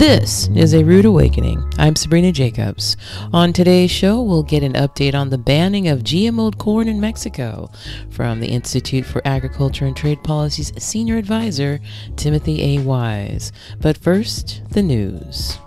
This is A Rude Awakening. I'm Sabrina Jacobs. On today's show, we'll get an update on the banning of GMO corn in Mexico from the Institute for Agriculture and Trade Policy's senior advisor, Timothy A. Wise. But first, the news.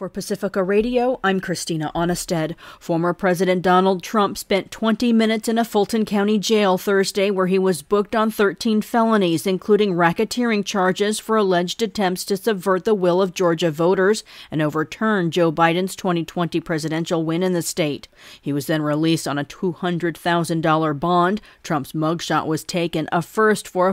For Pacifica Radio, I'm Christina Onnested. Former President Donald Trump spent 20 minutes in a Fulton County jail Thursday where he was booked on 13 felonies, including racketeering charges for alleged attempts to subvert the will of Georgia voters and overturn Joe Biden's 2020 presidential win in the state. He was then released on a $200,000 bond. Trump's mugshot was taken, a first for a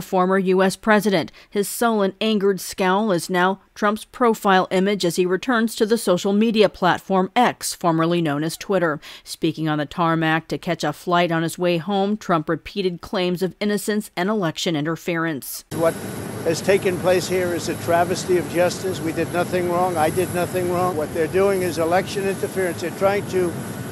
former U.S. president. His sullen, angered scowl is now Trump's profile image as he returns to the social media platform X, formerly known as Twitter. Speaking on the tarmac to catch a flight on his way home, Trump repeated claims of innocence and election interference. What has taken place here is a travesty of justice. We did nothing wrong. I did nothing wrong. What they're doing is election interference. They're trying to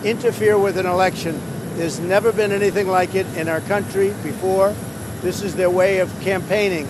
interfere with an election. There's never been anything like it in our country before. This is their way of campaigning.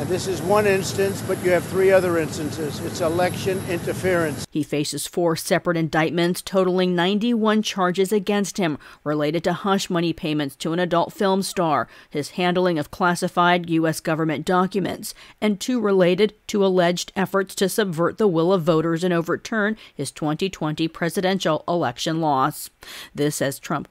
And this is one instance, but you have three other instances. It's election interference. He faces four separate indictments totaling 91 charges against him related to hush money payments to an adult film star, his handling of classified U.S. government documents, and two related to alleged efforts to subvert the will of voters and overturn his 2020 presidential election loss. This as Trump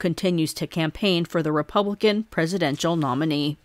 continues to campaign for the Republican presidential nominee.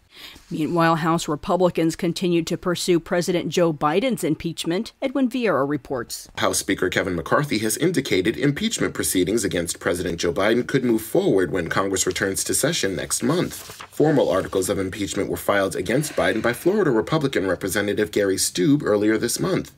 Meanwhile, House Republicans continued to pursue President Joe Biden's impeachment. Edwin Vieira reports. House Speaker Kevin McCarthy has indicated impeachment proceedings against President Joe Biden could move forward when Congress returns to session next month. Formal articles of impeachment were filed against Biden by Florida Republican Representative Gary Steube earlier this month.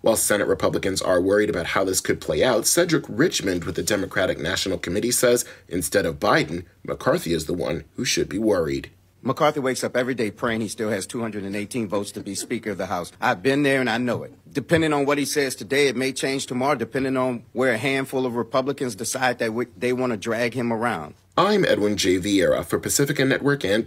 While Senate Republicans are worried about how this could play out, Cedric Richmond with the Democratic National Committee says instead of Biden, McCarthy is the one who should be worried. McCarthy wakes up every day praying he still has 218 votes to be Speaker of the House. I've been there and I know it. Depending on what he says today, it may change tomorrow, depending on where a handful of Republicans decide that they want to drag him around. I'm Edwin J. Vieira for Pacifica Network and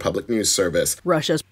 Public News Service. Russia's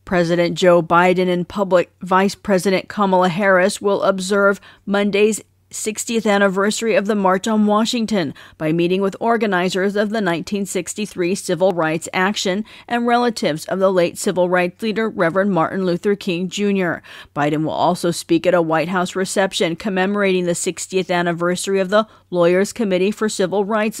President Joe Biden and public Vice President Kamala Harris will observe Monday's 60th anniversary of the March on Washington by meeting with organizers of the 1963 Civil Rights Action and relatives of the late civil rights leader Reverend Martin Luther King Jr. Biden will also speak at a White House reception commemorating the 60th anniversary of the Lawyers Committee for Civil Rights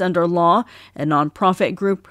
Under Law, a nonprofit group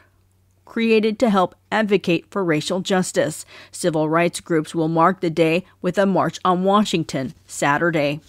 created to help advocate for racial justice. Civil rights groups will mark the day with a March on Washington Saturday.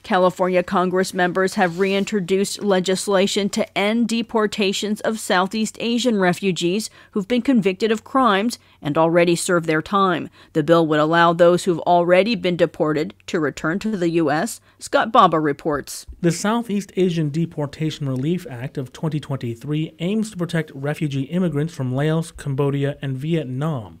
California Congress members have reintroduced legislation to end deportations of Southeast Asian refugees who've been convicted of crimes and already served their time. The bill would allow those who've already been deported to return to the U.S. Scott Baba reports. The Southeast Asian Deportation Relief Act of 2023 aims to protect refugee immigrants from Laos, Cambodia, and Vietnam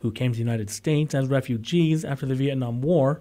who came to the United States as refugees after the Vietnam War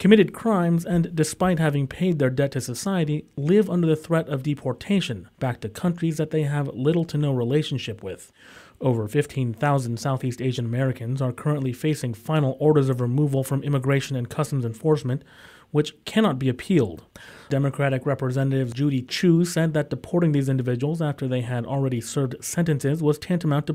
committed crimes, and despite having paid their debt to society, live under the threat of deportation back to countries that they have little to no relationship with. Over 15,000 Southeast Asian Americans are currently facing final orders of removal from Immigration and Customs Enforcement, which cannot be appealed. Democratic Representative Judy Chu said that deporting these individuals after they had already served sentences was tantamount to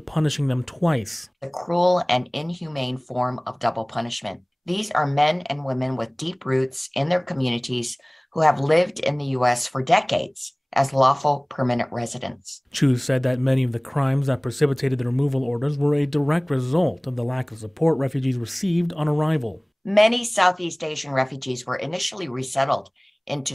punishing them twice. A cruel and inhumane form of double punishment. These are men and women with deep roots in their communities who have lived in the U.S. for decades as lawful permanent residents. Chu said that many of the crimes that precipitated the removal orders were a direct result of the lack of support refugees received on arrival. Many Southeast Asian refugees were initially resettled into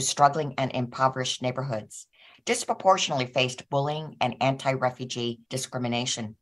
struggling and impoverished neighborhoods, disproportionately faced bullying and anti refugee discrimination.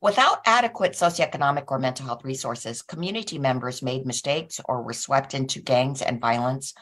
Without adequate socioeconomic or mental health resources, community members made mistakes or were swept into gangs and violence,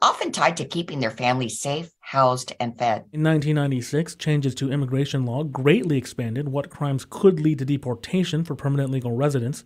often tied to keeping their families safe, housed, and fed. In 1996, changes to immigration law greatly expanded what crimes could lead to deportation for permanent legal residents,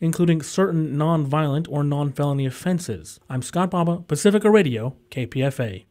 including certain non-violent or non-felony offenses. I'm Scott Baba, Pacifica Radio, KPFA.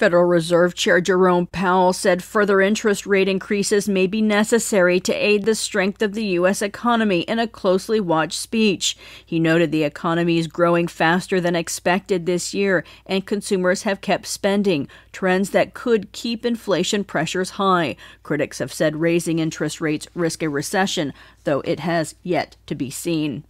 Federal Reserve Chair Jerome Powell said further interest rate increases may be necessary to aid the strength of the U.S. economy in a closely watched speech. He noted the economy is growing faster than expected this year, and consumers have kept spending, trends that could keep inflation pressures high. Critics have said raising interest rates risk a recession, though it has yet to be seen.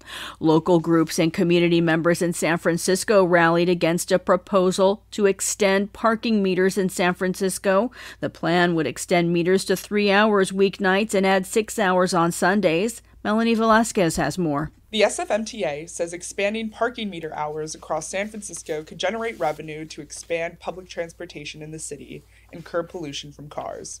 Local groups and community members in San Francisco rallied against a proposal to extend parking meters in San Francisco. The plan would extend meters to three hours weeknights and add six hours on Sundays. Melanie Velasquez has more. The SFMTA says expanding parking meter hours across San Francisco could generate revenue to expand public transportation in the city and curb pollution from cars.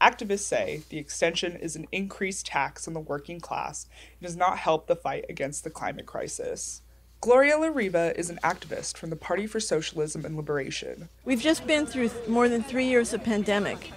Activists say the extension is an increased tax on the working class and does not help the fight against the climate crisis. Gloria La Riva is an activist from the Party for Socialism and Liberation. We've just been through more than three years of pandemic,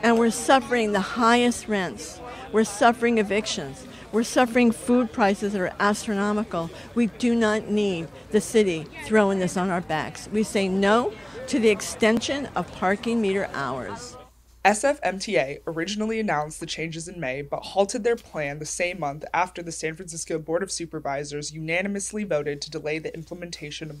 and we're suffering the highest rents. We're suffering evictions. We're suffering food prices that are astronomical. We do not need the city throwing this on our backs. We say no to the extension of parking meter hours. SFMTA originally announced the changes in May, but halted their plan the same month after the San Francisco Board of Supervisors unanimously voted to delay the implementation of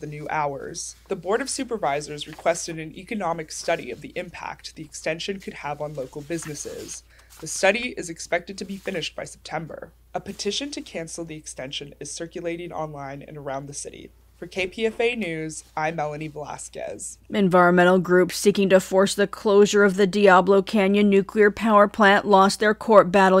the new hours. The Board of Supervisors requested an economic study of the impact the extension could have on local businesses. The study is expected to be finished by September. A petition to cancel the extension is circulating online and around the city. For KPFA News, I'm Melanie Velasquez. Environmental groups seeking to force the closure of the Diablo Canyon nuclear power plant lost their court battle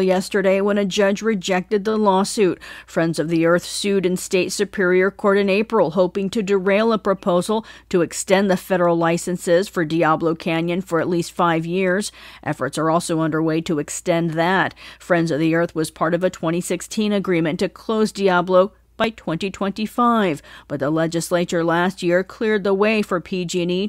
yesterday when a judge rejected the lawsuit. Friends of the Earth sued in state superior court in April, hoping to derail a proposal to extend the federal licenses for Diablo Canyon for at least five years. Efforts are also underway to extend that. Friends of the Earth was part of a 2016 agreement to close Diablo by 2025, but the legislature last year cleared the way for PG&E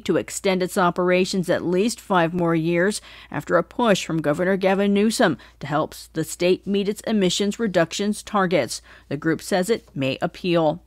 to extend its operations at least 5 more years after a push from Governor Gavin Newsom to help the state meet its emissions reductions targets. The group says it may appeal.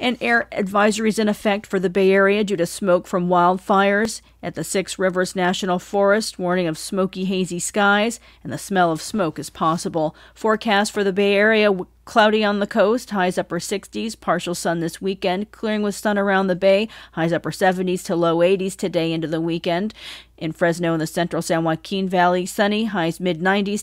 And air advisory is in effect for the Bay Area due to smoke from wildfires at the Six Rivers National Forest, warning of smoky, hazy skies, and the smell of smoke is possible. Forecast for the Bay Area cloudy on the coast, highs upper 60s, partial sun this weekend, clearing with sun around the bay, highs upper 70s to low 80s today into the weekend. In Fresno and the central San Joaquin Valley, sunny, highs mid 90s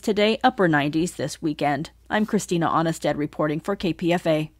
today, upper 90s this weekend. I'm Christina Onnested reporting for KPFA.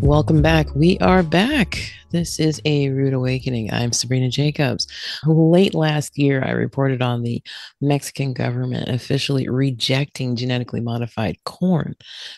Welcome back. We are back. This is a rude awakening. I'm Sabrina Jacobs. Late last year, I reported on the Mexican government officially rejecting genetically modified corn,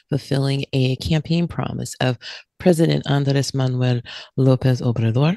fulfilling a campaign promise of President Andres Manuel Lopez Obrador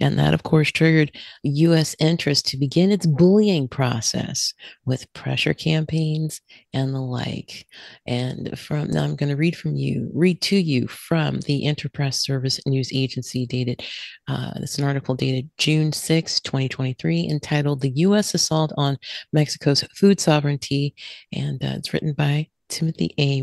and that, of course, triggered U.S. interest to begin its bullying process with pressure campaigns and the like. And from now, I'm going to read from you, read to you from the Interpress Service News Agency, dated. Uh, it's an article dated June 6, 2023, entitled "The U.S. Assault on Mexico's Food Sovereignty," and uh, it's written by Timothy A.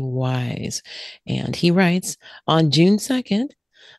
Wise. And he writes on June 2nd,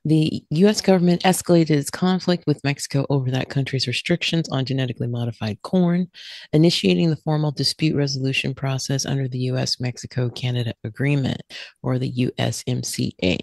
the US government escalated its conflict with Mexico over that country's restrictions on genetically modified corn, initiating the formal dispute resolution process under the US Mexico Canada Agreement, or the USMCA.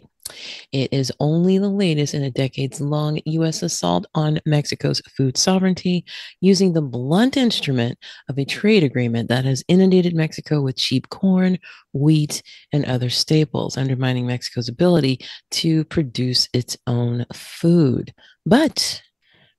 It is only the latest in a decades long U.S. assault on Mexico's food sovereignty using the blunt instrument of a trade agreement that has inundated Mexico with cheap corn, wheat, and other staples, undermining Mexico's ability to produce its own food. But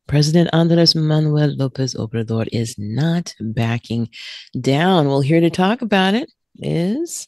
President Andres Manuel Lopez Obrador is not backing down. Well, here to talk about it is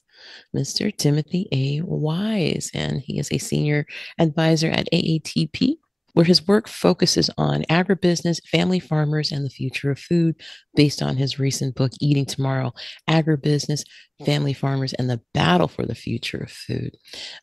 Mr. Timothy A. Wise, and he is a senior advisor at IATP where his work focuses on agribusiness, family farmers, and the future of food, based on his recent book, Eating Tomorrow Agribusiness, Family Farmers, and the Battle for the Future of Food.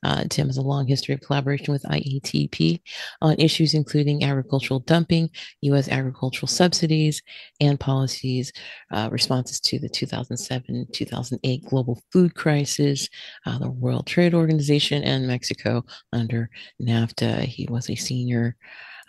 Uh, Tim has a long history of collaboration with IATP on issues including agricultural dumping, U.S. agricultural subsidies, and policies, uh, responses to the 2007 2008 global food crisis, uh, the World Trade Organization, and Mexico under NAFTA. He was a senior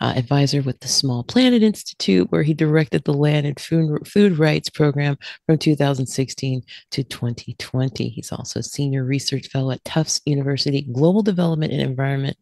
uh, advisor with the Small Planet Institute, where he directed the Land and Food, Food Rights Program from 2016 to 2020. He's also senior research fellow at Tufts University Global Development and Environment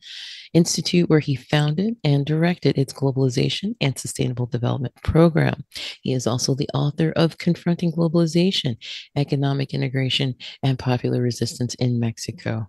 Institute, where he founded and directed its Globalization and Sustainable Development Program. He is also the author of Confronting Globalization, Economic Integration, and Popular Resistance in Mexico.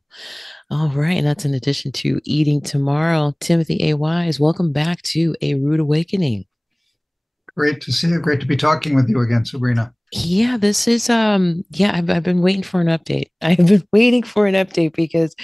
All right, and that's in addition to Eating Tomorrow. Timothy A. Wise, welcome back to A Rude Awakening. Great to see you. Great to be talking with you again, Sabrina. Yeah, this is um yeah, I've, I've been waiting for an update. I've been waiting for an update because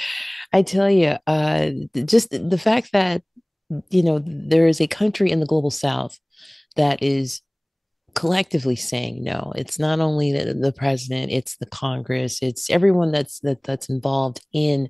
I tell you, uh, just the fact that you know there is a country in the global south that is collectively saying no. It's not only the, the president, it's the Congress, it's everyone that's that that's involved in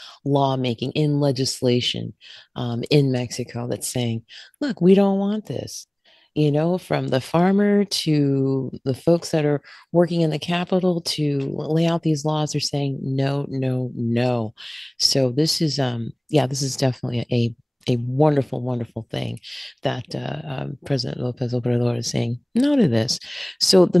lawmaking, in legislation um, in Mexico that's saying, look, we don't want this you know, from the farmer to the folks that are working in the capital to lay out these laws are saying no, no, no. So this is, um, yeah, this is definitely a a wonderful, wonderful thing that uh, um, President Lopez Obrador is saying no to this. So the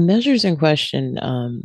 measures in question um,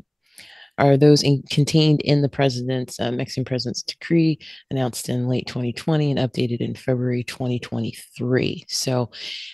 are those in, contained in the president's uh, Mexican president's decree announced in late 2020 and updated in February 2023. So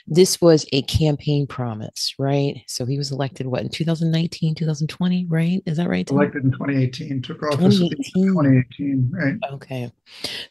this was a campaign promise, right? So he was elected what in 2019, 2020, right? Is that right? Elected in 2018, took office 2018. in 2018, right? Okay,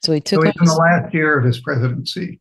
so he took. So he's in the last year of his presidency.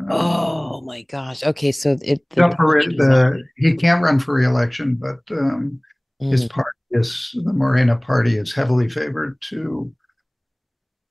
Um, oh my gosh! Okay, so it the, the, he can't run for reelection, but um, mm. his party is the Morena party is heavily favored to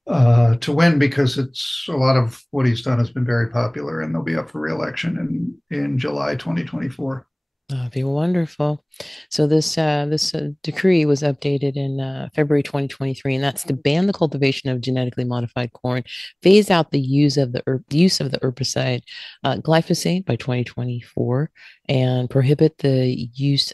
uh, to win because it's a lot of what he's done has been very popular, and they'll be up for reelection in in July 2024. That'd be wonderful. So this uh, this uh, decree was updated in uh, February 2023, and that's to ban the cultivation of genetically modified corn, phase out the use of the use of the herbicide uh, glyphosate by 2024, and prohibit the use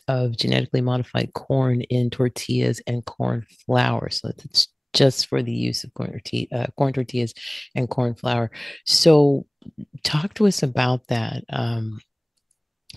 of genetically modified corn in tortillas and corn flour. So it's just for the use of corn, tortilla, uh, corn tortillas and corn flour. So talk to us about that. Um,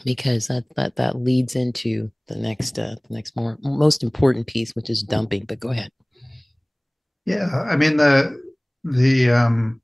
because that that that leads into the next uh, the next more most important piece, which is dumping. But go ahead. Yeah, I mean the the um,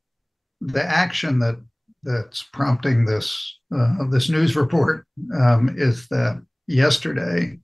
the action that that's prompting this uh, this news report um, is that yesterday,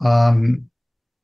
um,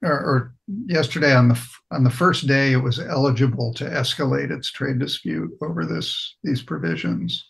or, or yesterday on the on the first day, it was eligible to escalate its trade dispute over this these provisions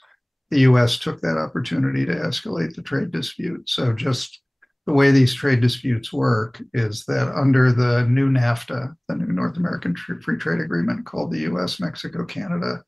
the US took that opportunity to escalate the trade dispute. So, just the way these trade disputes work is that under the new NAFTA, the new North American Free Trade Agreement called the US Mexico Canada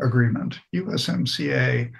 Agreement, USMCA,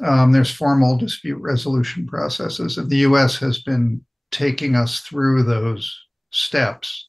um, there's formal dispute resolution processes. And the US has been taking us through those steps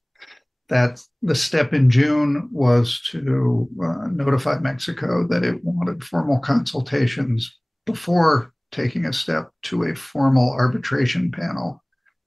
that the step in June was to uh, notify Mexico that it wanted formal consultations before taking a step to a formal arbitration panel.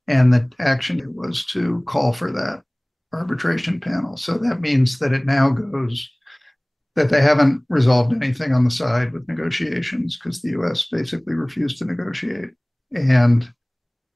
And the action was to call for that arbitration panel. So that means that it now goes that they haven't resolved anything on the side with negotiations because the US basically refused to negotiate. And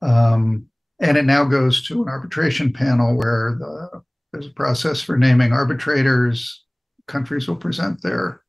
um, and it now goes to an arbitration panel where the there's a process for naming arbitrators. Countries will present their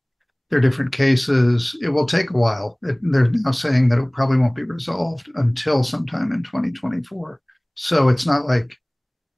their different cases. It will take a while. It, they're now saying that it probably won't be resolved until sometime in 2024. So it's not like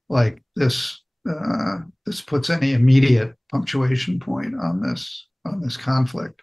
like this uh, this puts any immediate punctuation point on this on this conflict.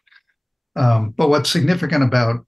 Um, but what's significant about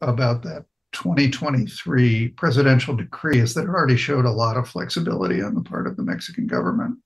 about that 2023 presidential decree is that it already showed a lot of flexibility on the part of the Mexican government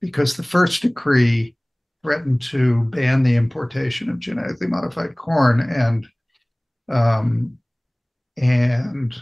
because the first decree threatened to ban the importation of genetically modified corn and um, and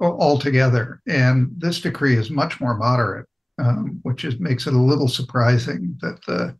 altogether. And this decree is much more moderate, um, which is, makes it a little surprising that the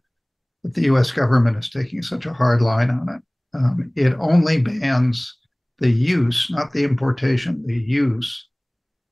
that the U.S. government is taking such a hard line on it. Um, it only bans the use, not the importation, the use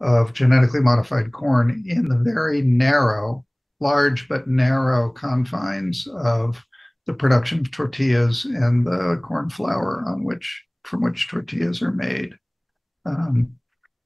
of genetically modified corn in the very narrow, large but narrow confines of the production of tortillas and the corn flour on which from which tortillas are made. Um,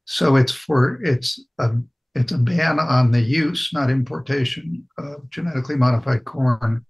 so it's for it's a it's a ban on the use, not importation, of genetically modified corn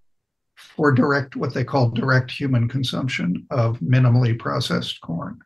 for direct what they call direct human consumption of minimally processed corn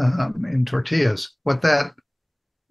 um, in tortillas. What that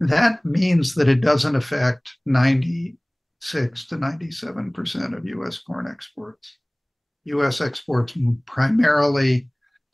that means that it doesn't affect 96 to 97 percent of U.S. corn exports. U.S. exports primarily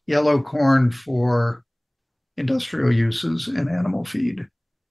yellow corn for industrial uses and animal feed.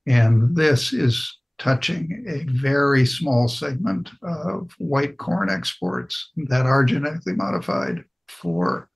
And this is touching a very small segment of white corn exports that are genetically modified for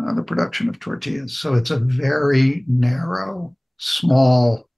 uh, the production of tortillas. So it's a very narrow, small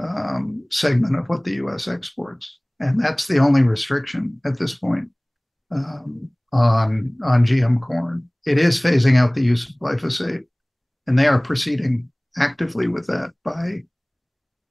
um, segment of what the US exports. And that's the only restriction at this point um, on, on GM corn. It is phasing out the use of glyphosate, and they are proceeding actively with that by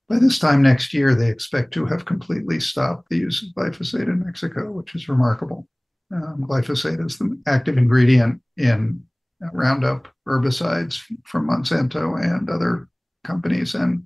by this time next year, they expect to have completely stopped the use of glyphosate in Mexico, which is remarkable. Um, glyphosate is the active ingredient in Roundup herbicides from Monsanto and other companies, and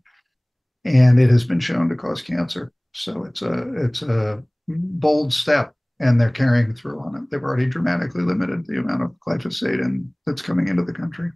and it has been shown to cause cancer. So it's a it's a bold step, and they're carrying through on it. They've already dramatically limited the amount of glyphosate in, that's coming into the country.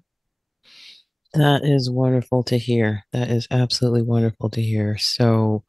That is wonderful to hear. That is absolutely wonderful to hear. So,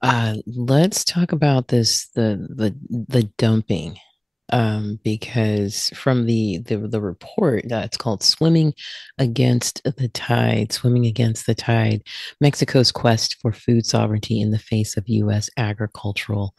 uh, let's talk about this the the the dumping, um, because from the the the report that's called "Swimming Against the Tide," swimming against the tide, Mexico's quest for food sovereignty in the face of U.S. agricultural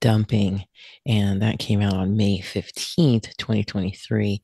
dumping and that came out on May 15th 2023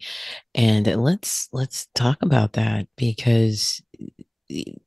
and let's let's talk about that because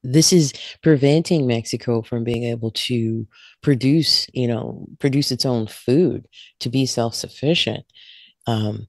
this is preventing Mexico from being able to produce you know produce its own food to be self-sufficient um,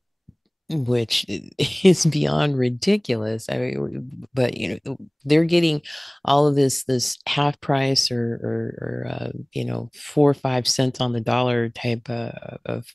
which is beyond ridiculous. I mean, but you know, they're getting all of this this half price or or, or uh, you know four or five cents on the dollar type uh, of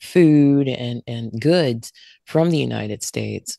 food and and goods from the United States,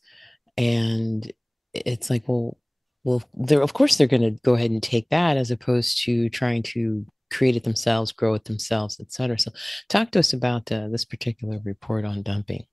and it's like, well, well, they're of course they're going to go ahead and take that as opposed to trying to create it themselves, grow it themselves, etc. So, talk to us about uh, this particular report on dumping.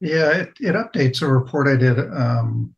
Yeah, it, it updates a report I did. Um,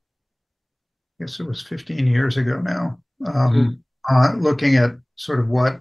I guess it was 15 years ago now. Um, mm-hmm. uh, looking at sort of what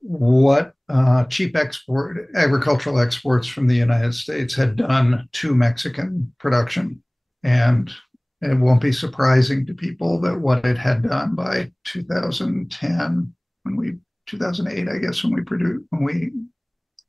what uh, cheap export agricultural exports from the United States had done to Mexican production, and it won't be surprising to people that what it had done by 2010, when we 2008, I guess, when we produced when we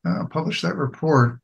uh, published that report,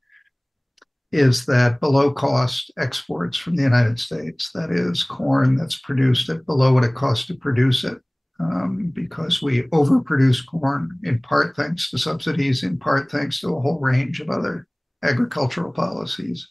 is that below cost exports from the United States, that is corn that's produced at below what it costs to produce it, um, because we overproduce corn in part thanks to subsidies, in part thanks to a whole range of other agricultural policies.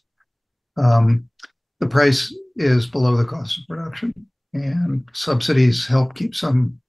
Um, the price is below the cost of production, and subsidies help keep some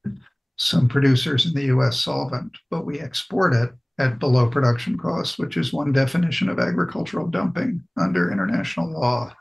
some producers in the U.S. solvent, but we export it at below production costs, which is one definition of agricultural dumping under international law.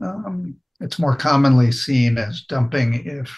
Um, it's more commonly seen as dumping if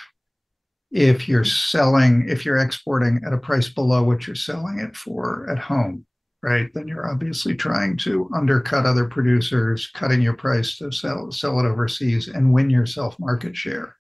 if you're selling if you're exporting at a price below what you're selling it for at home right then you're obviously trying to undercut other producers cutting your price to sell sell it overseas and win yourself market share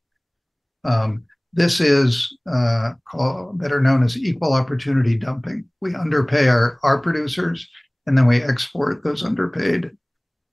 um, this is uh, called, better known as equal opportunity dumping. We underpay our, our producers and then we export those underpaid,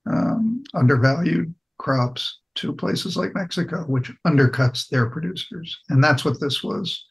um, undervalued crops to places like Mexico, which undercuts their producers. And that's what this was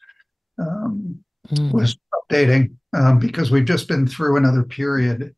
um, mm. was updating um, because we've just been through another period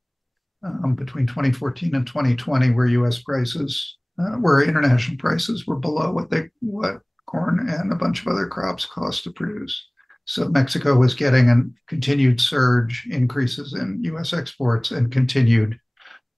um, between 2014 and 2020 where U.S. prices, uh, where international prices were below what they what corn and a bunch of other crops cost to produce. So Mexico was getting a continued surge increases in U.S. exports and continued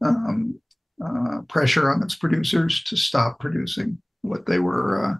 um, uh, pressure on its producers to stop producing what they were uh,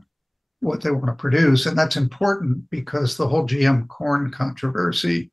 what they want to produce, and that's important because the whole GM corn controversy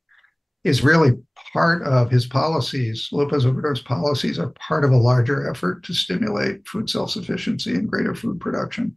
is really part of his policies. Lopez Obrador's policies are part of a larger effort to stimulate food self-sufficiency and greater food production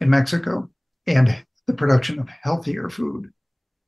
in Mexico and the production of healthier food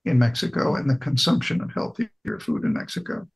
in Mexico and the consumption of healthier food in Mexico.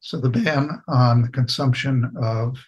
So the ban on the consumption of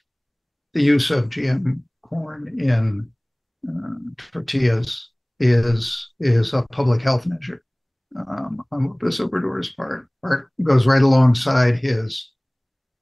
the use of GM corn in uh, tortillas is is a public health measure um, on Lopez Obrador's part. Goes right alongside his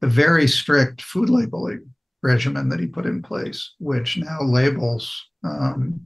the very strict food labeling regimen that he put in place, which now labels um,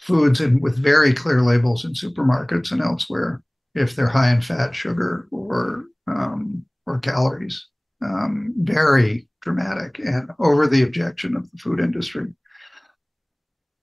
foods in, with very clear labels in supermarkets and elsewhere if they're high in fat, sugar, or um, or calories. Um, very dramatic and over the objection of the food industry.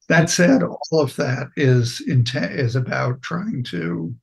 That said, all of that is intent is about trying to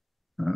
uh,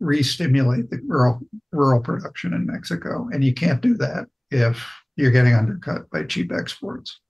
re-stimulate the rural rural production in Mexico, and you can't do that if you're getting undercut by cheap exports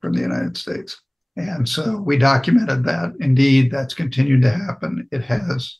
from the United States. And so we documented that. Indeed, that's continued to happen. It has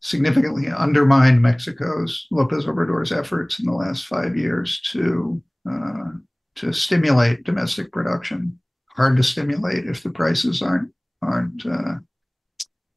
significantly undermined Mexico's Lopez Obrador's efforts in the last five years to uh, to stimulate domestic production. Hard to stimulate if the prices aren't aren't uh,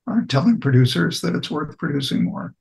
aren't telling producers that it's worth producing more,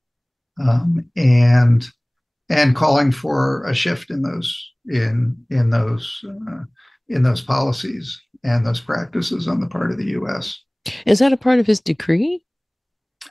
um, and and calling for a shift in those in in those uh, in those policies and those practices on the part of the U.S. Is that a part of his decree?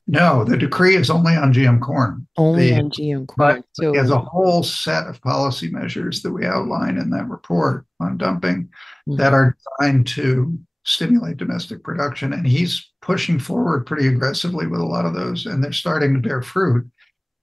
No, the decree is only on GM corn. Only the, on GM corn. But so, has a whole set of policy measures that we outline in that report on dumping mm-hmm. that are designed to stimulate domestic production. And he's pushing forward pretty aggressively with a lot of those, and they're starting to bear fruit,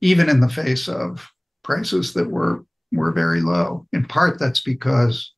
even in the face of prices that were were very low. In part, that's because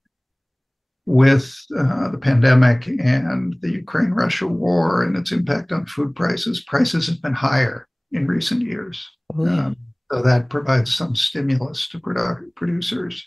with uh, the pandemic and the Ukraine Russia war and its impact on food prices, prices have been higher in recent years. Oh, yeah. um, so that provides some stimulus to produ- producers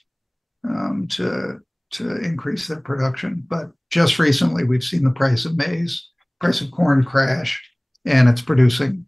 um, to to increase their production. But just recently, we've seen the price of maize, price of corn crash, and it's producing.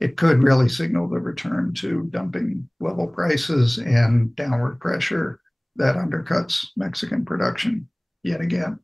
It could really signal the return to dumping level prices and downward pressure that undercuts Mexican production yet again.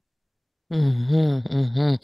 Mm-hmm, mm-hmm.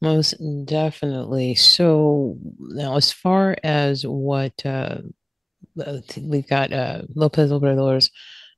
Most definitely. So now, as far as what uh, we've got, uh, Lopez Obrador's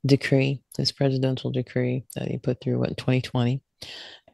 decree, his presidential decree that he put through what, in 2020.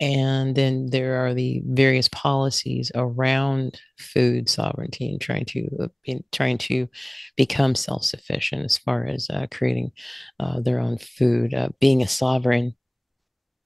And then there are the various policies around food sovereignty and trying to uh, trying to become self-sufficient as far as uh, creating uh, their own food, uh, being a sovereign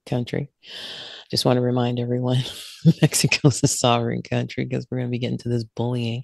country. Just want to remind everyone Mexico's a sovereign country because we're going to be getting to this bullying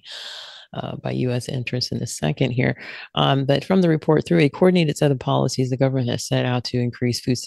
uh, by U.S. interests in a second here. Um, but from the report, through a coordinated set of policies, the government has set out to increase food,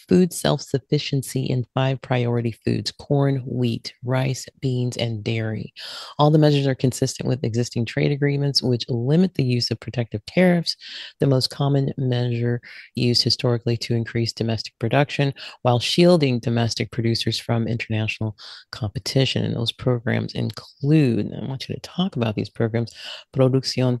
food self sufficiency in five priority foods corn, wheat, rice, beans, and dairy. All the measures are consistent with existing trade agreements, which limit the use of protective tariffs, the most common measure used historically to increase domestic production while shielding domestic producers from international competition. And those programs include, I want you to talk about these programs programs, Producción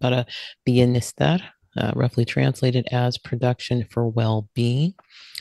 para Bienestar, uh, roughly translated as production for well being.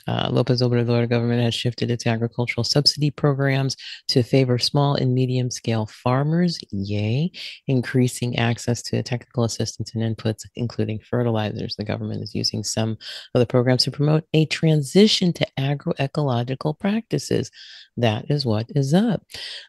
Uh, Lopez Obrador government has shifted its agricultural subsidy programs to favor small and medium scale farmers, yay, increasing access to technical assistance and inputs, including fertilizers. The government is using some of the programs to promote a transition to agroecological practices. That is what is up.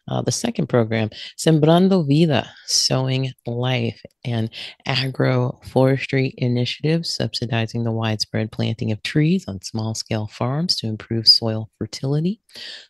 Uh, the second program, Sembrando Vida, Sowing Life, and agroforestry initiatives subsidizing the widespread planting of trees on small scale scale farms to improve soil fertility,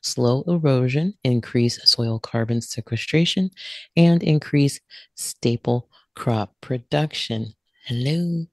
slow erosion, increase soil carbon sequestration, and increase staple crop production. Hello.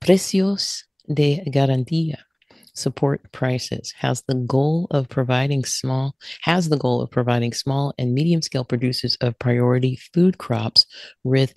Precios de garantía support prices has the goal of providing small has the goal of providing small and medium scale producers of priority food crops with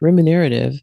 remunerative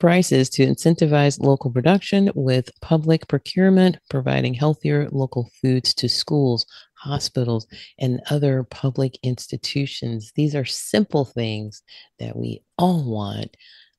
prices to incentivize local production with public procurement, providing healthier local foods to schools, hospitals, and other public institutions. These are simple things that we all want.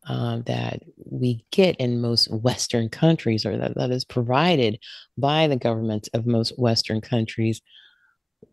Um, that we get in most Western countries, or that, that is provided by the governments of most Western countries.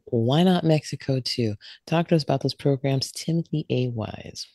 Why not Mexico too? Talk to us about those programs, Timothy A. Wise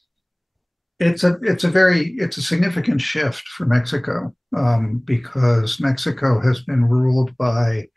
it's a it's a very it's a significant shift for Mexico um, because Mexico has been ruled by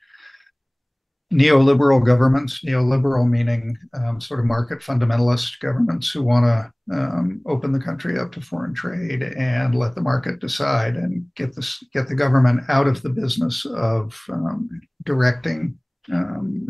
neoliberal governments. Neoliberal meaning um, sort of market fundamentalist governments who want to um, open the country up to foreign trade and let the market decide and get this get the government out of the business of um, directing um,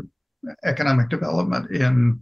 economic development in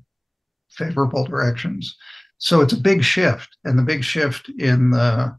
favorable directions. So it's a big shift, and the big shift in the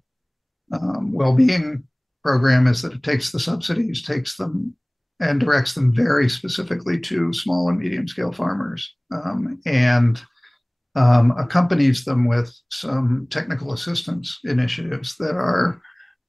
um, well-being program is that it takes the subsidies, takes them, and directs them very specifically to small and medium-scale farmers, um, and um, accompanies them with some technical assistance initiatives that are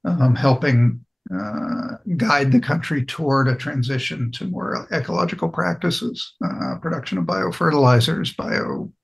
um, helping uh, guide the country toward a transition to more ecological practices, uh, production of biofertilizers,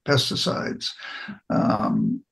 biopesticides, um,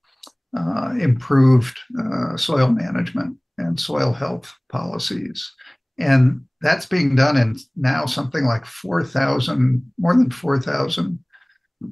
uh, improved uh, soil management and soil health policies. And that's being done in now something like 4,000, more than 4,000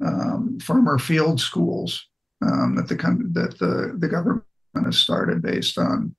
um, farmer field schools um, that the that the, the government has started based on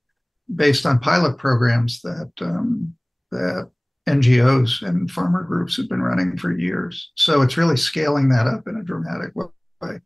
based on pilot programs that um, that NGOs and farmer groups have been running for years. So it's really scaling that up in a dramatic way,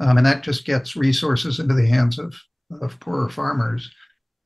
um, and that just gets resources into the hands of of poorer farmers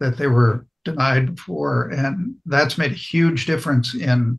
that they were denied before, and that's made a huge difference in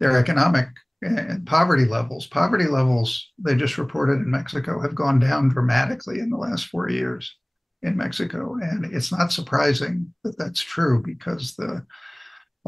their economic and poverty levels. Poverty levels they just reported in Mexico have gone down dramatically in the last four years in Mexico. And it's not surprising that that's true because the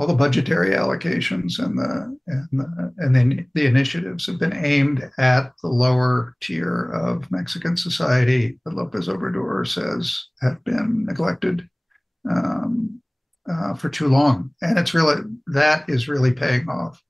all the budgetary allocations and the and the, and then the initiatives have been aimed at the lower tier of Mexican society. That Lopez Obrador says have been neglected um, uh, for too long, and it's really that is really paying off.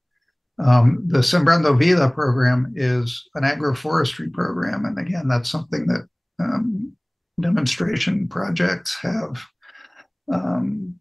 Um, the Sembrando Vida program is an agroforestry program, and again, that's something that um, demonstration projects have um,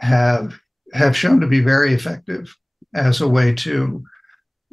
have have shown to be very effective as a way to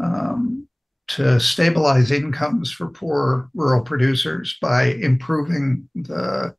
um, to stabilize incomes for poor rural producers by improving the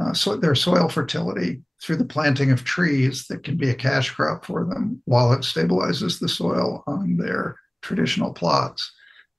uh, so their soil fertility through the planting of trees that can be a cash crop for them while it stabilizes the soil on their traditional plots.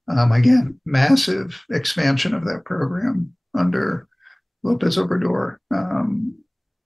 Um, again, massive expansion of that program under Lopez Obrador. Um,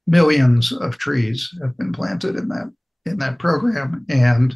millions of trees have been planted in that in that program, and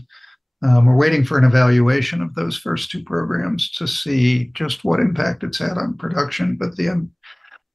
um, we're waiting for an evaluation of those first two programs to see just what impact it's had on production. But the um,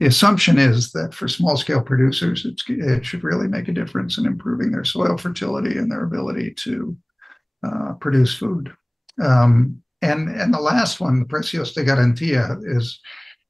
the assumption is that for small scale producers, it should really make a difference in improving their soil fertility and their ability to uh, produce food. Um, and and the last one, the Precios de Garantía, is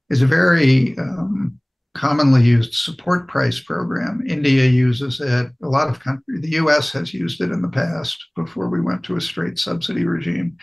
is a very um, commonly used support price program. India uses it. A lot of countries, the US has used it in the past before we went to a straight subsidy regime.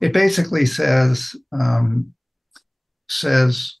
It basically says, um, says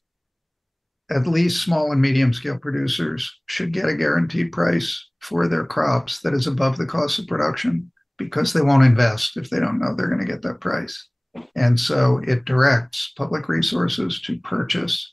at least small and medium scale producers should get a guaranteed price for their crops that is above the cost of production because they won't invest if they don't know they're going to get that price. And so it directs public resources to purchase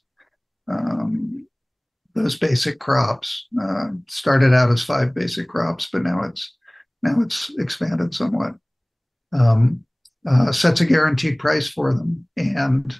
um, those basic crops. Uh, started out as five basic crops, but now it's now it's expanded somewhat. Um, uh, sets a guaranteed price for them, and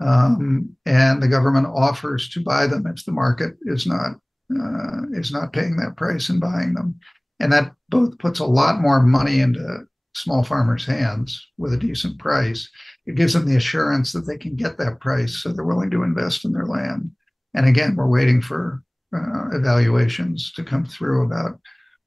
um, and the government offers to buy them if the market is not uh, is not paying that price and buying them, and that both puts a lot more money into small farmers' hands with a decent price, it gives them the assurance that they can get that price, so they're willing to invest in their land. And again, we're waiting for uh, evaluations to come through about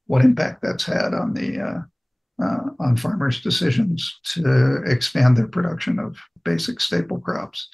what impact that's had on the uh, uh, on farmers' decisions to expand their production of basic staple crops.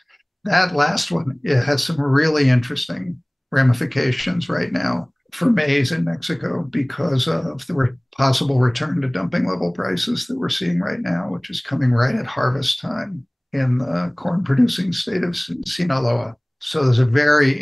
That last one it has some really interesting ramifications right now for maize in Mexico because of the possible return to dumping level prices that we're seeing right now, which is coming right at harvest time in the corn producing state of Sinaloa. So there's a very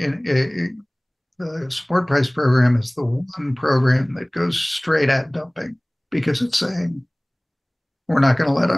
the support price program is the one program that goes straight at dumping because it's saying we're not going to let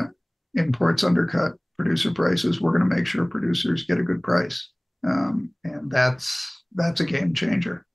imports undercut producer prices. We're going to make sure producers get a good price, um, and that's that's a game changer.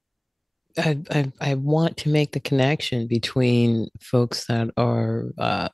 I, I, I want to make the connection between folks that are, uh,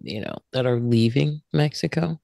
you know, that are leaving Mexico,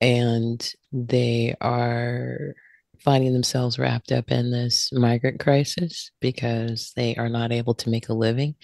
and they are finding themselves wrapped up in this migrant crisis because they are not able to make a living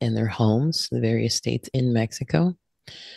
in their homes, the various states in Mexico.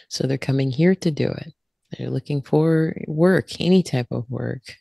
So they're coming here to do it. They're looking for work, any type of work,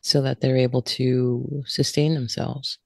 so that they're able to sustain themselves.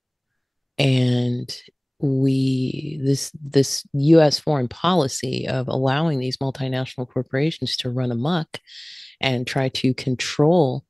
And we this this US foreign policy of allowing these multinational corporations to run amok and try to control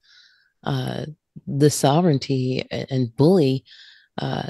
uh, the sovereignty and bully uh,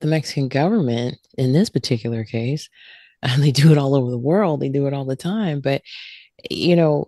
the Mexican government in this particular case. And they do it all over the world. They do it all the time. But, you know,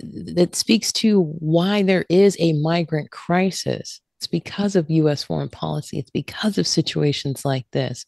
that speaks to why there is a migrant crisis. It's because of US foreign policy, it's because of situations like this.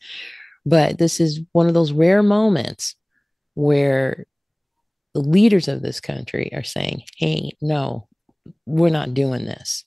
But this is one of those rare moments where the leaders of this country are saying, hey, no, we're not doing this.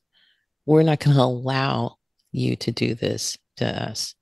We're not going to allow you to do this to us.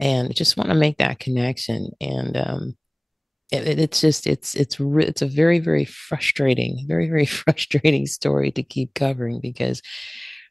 And just want to make that connection. And um, it, it's just it's it's it's a very very frustrating, very very frustrating story to keep covering because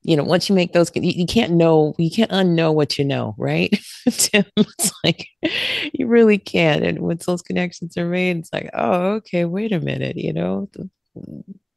you know once you make those you, you can't know you can't unknow what you know right Tim, it's like you really can't and once those connections are made it's like oh okay wait a minute you know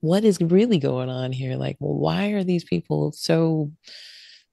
what is really going on here? Like well why are these people so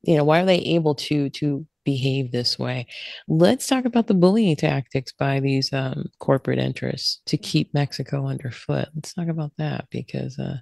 you know why are they able to to behave this way? Let's talk about the bullying tactics by these um, corporate interests to keep mexico underfoot. Let's talk about that because uh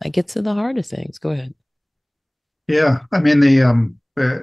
that gets to the heart of things. Go ahead. Yeah. I mean the um uh,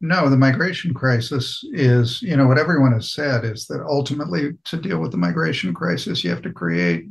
no the migration crisis is you know what everyone has said is that ultimately to deal with the migration crisis you have to create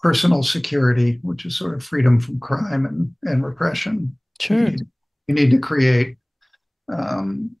personal security, which is sort of freedom from crime and, and repression. Sure. You need, you need to create um,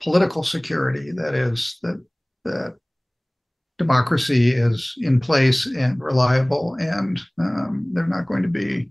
political security that is that that democracy is in place and reliable, and um, they're not going to be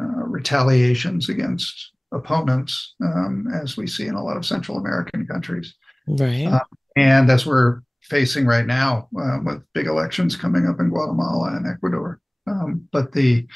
uh, retaliations against opponents, um, as we see in a lot of Central American countries. Right. Uh, and as we're facing right now uh, with big elections coming up in Guatemala and Ecuador. Um, but the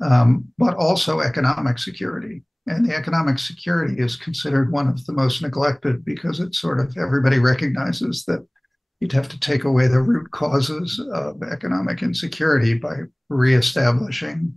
um, but also economic security, and the economic security is considered one of the most neglected because it's sort of everybody recognizes that you'd have to take away the root causes of economic insecurity by reestablishing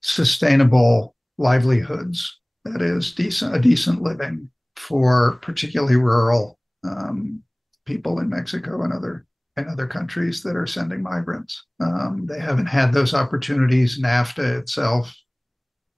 sustainable livelihoods that is decent a decent living for particularly rural um, people in Mexico and other and other countries that are sending migrants. Um, they haven't had those opportunities. NAFTA itself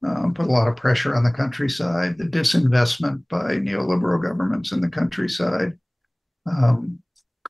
um, put a lot of pressure on the countryside. The disinvestment by neoliberal governments in the countryside um,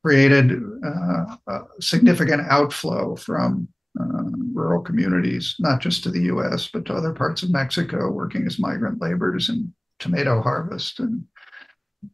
created uh, a significant outflow from uh, rural communities, not just to the U.S. but to other parts of Mexico, working as migrant laborers in tomato harvest and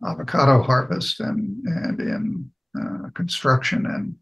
avocado harvest and and in uh, construction and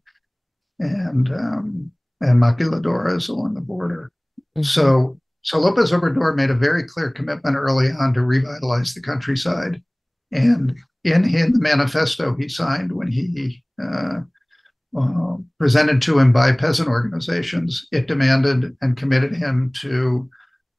and um, and maquiladoras along the border. Mm-hmm. So so Lopez Obrador made a very clear commitment early on to revitalize the countryside, and in, in the manifesto he signed when he uh, uh, presented to him by peasant organizations, it demanded and committed him to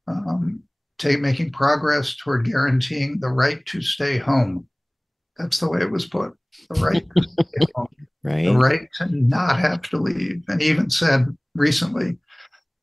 um, take making progress toward guaranteeing the right to stay home that's the way it was put. The right. right? The right to not have to leave. And even said recently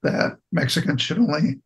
that Mexicans should only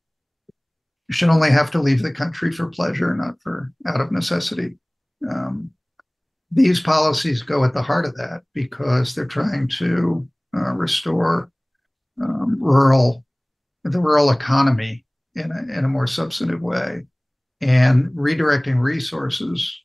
should only have to leave the country for pleasure, not for out of necessity. Um, these policies go at the heart of that because they're trying to uh, restore um, rural the rural economy in a, in a more substantive way and redirecting resources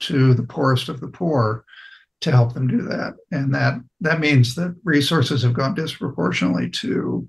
to the poorest of the poor to help them do that. And that that means that resources have gone disproportionately to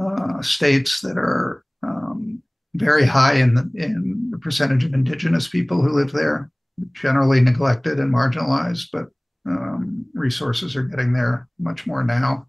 uh, states that are um, very high in the in the percentage of indigenous people who live there generally neglected and marginalized but um, resources are getting there much more now.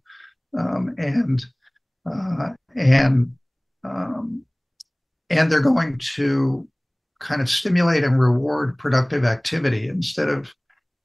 Um, and uh, and um, and they're going to kind of stimulate and reward productive activity instead of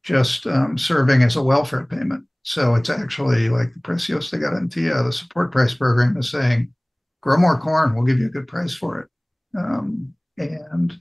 just um, serving as a welfare payment. So it's actually like the Precios de Garantía, the support price program is saying, grow more corn, we'll give you a good price for it. Um, and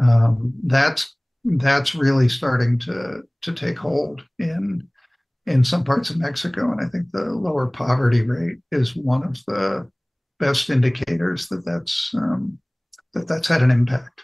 um, that's that's really starting to to take hold in in some parts of Mexico. And I think the lower poverty rate is one of the best indicators that that's um, that that's had an impact.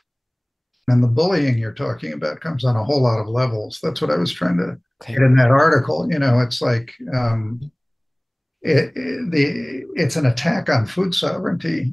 And the bullying you're talking about comes on a whole lot of levels. That's what I was trying to okay. get in that article. You know, it's like um, it, it, the it's an attack on food sovereignty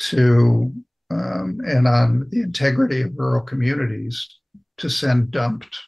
to um, and on the integrity of rural communities to send dumped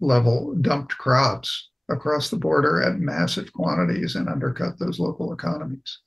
level dumped crops across the border at massive quantities and undercut those local economies.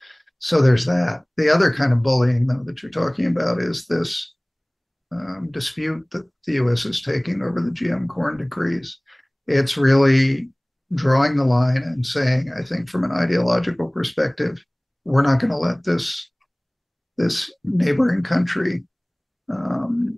So there's that. The other kind of bullying, though, that you're talking about is this um, dispute that the U.S. is taking over the GM corn decrees. It's really drawing the line and saying, I think, from an ideological perspective, we're not going to let this this neighboring country um,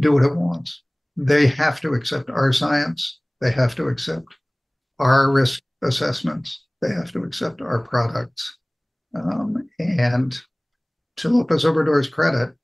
do what it wants. They have to accept our science. They have to accept our risk assessments. They have to accept our products. Um, and to Lopez Obrador's credit,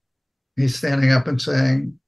he's standing up and saying,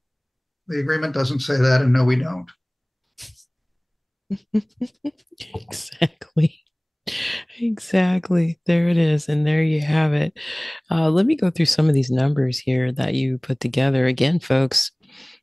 the agreement doesn't say that, and no, we don't. exactly. Exactly. There it is. And there you have it. Uh, let me go through some of these numbers here that you put together. Again, folks,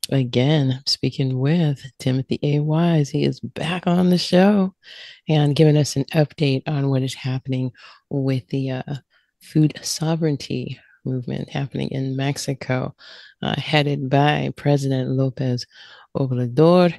again, speaking with Timothy A. Wise. He is back on the show and giving us an update on what is happening with the uh, food sovereignty movement happening in Mexico, uh, headed by President Lopez Obrador.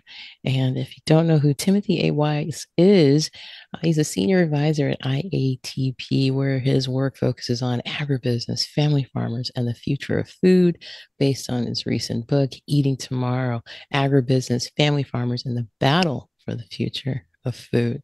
And if you don't know who Timothy A. Wise is, uh, he's a senior advisor at IATP, where his work focuses on agribusiness, family farmers, and the future of food, based on his recent book, Eating Tomorrow Agribusiness, Family Farmers, and the Battle for the Future of food.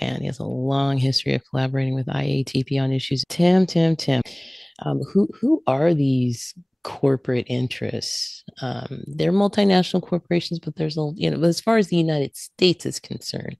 And he has a long history of collaborating with IATP on issues. Tim, Tim, Tim, um, who who are these corporate interests. Um, they're multinational corporations, but there's a you know, as far as the United States is concerned,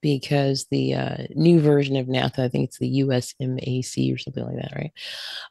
because the uh, new version of NAFTA, I think it's the USMAC or something like that, right?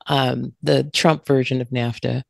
Um, the Trump version of NAFTA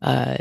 uh,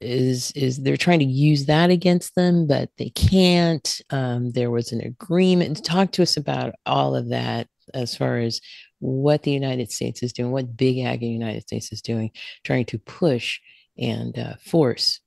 is is they're trying to use that against them, but they can't. Um, there was an agreement. Talk to us about all of that as far as what the United States is doing, what Big Ag in the United States is doing, trying to push and uh, force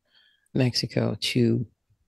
Mexico to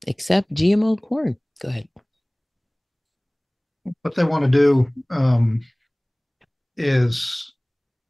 accept GMO corn. Go ahead. What they want to do um, is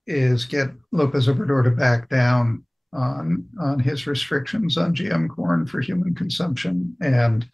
is get Lopez Obrador to back down on on his restrictions on GM corn for human consumption and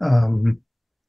um,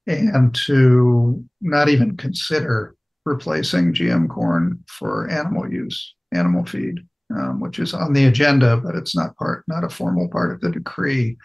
and to not even consider replacing GM corn for animal use, animal feed, um, which is on the agenda, but it's not part, not a formal part of the decree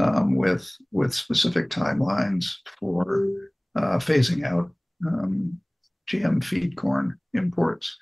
um, with with specific timelines for uh, phasing out um, GM feed corn imports.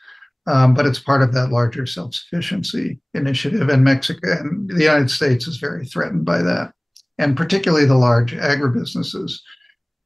Um, but it's part of that larger self-sufficiency initiative, and Mexico and the United States is very threatened by that, and particularly the large agribusinesses.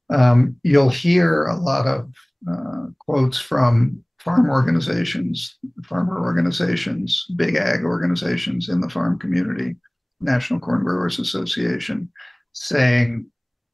Um, you'll hear a lot of uh, quotes from farm organizations, farmer organizations, big ag organizations in the farm community, National Corn Growers Association, saying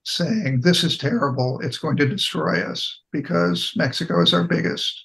saying, This is terrible. It's going to destroy us because Mexico is our biggest.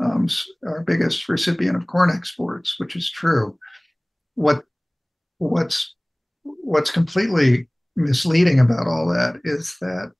Um, our biggest recipient of corn exports, which is true. What what's what's completely misleading about all that is that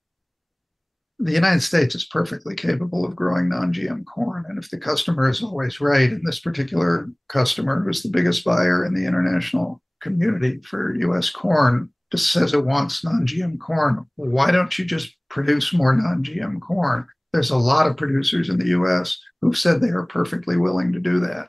the United States is perfectly capable of growing non GM corn. And if the customer is always right, and this particular customer, who's the biggest buyer in the international community for US corn, just says it wants non GM corn, why don't you just produce more non GM corn? There's a lot of producers in the US who've said they are perfectly willing to do that.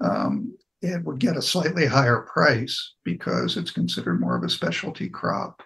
Um, it would get a slightly higher price because it's considered more of a specialty crop.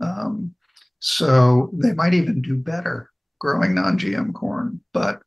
Um, so they might even do better growing non GM corn. But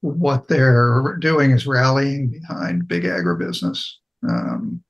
what they're doing is rallying behind big agribusiness um,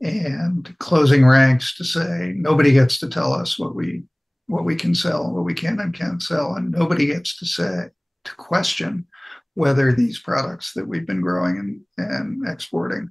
and closing ranks to say nobody gets to tell us what we what we can sell, what we can and can't sell, and nobody gets to say to question whether these products that we've been growing and, and exporting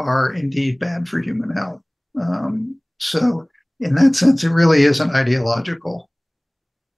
are indeed bad for human health. Um, so in that sense, it really is an ideological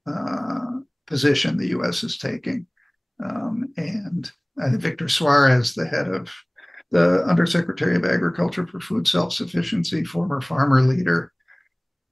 uh, position the U.S. is taking. Um, and Victor Suarez, the head of the Undersecretary of Agriculture for Food Self Sufficiency, former farmer leader,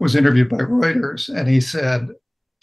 was interviewed by Reuters, and he said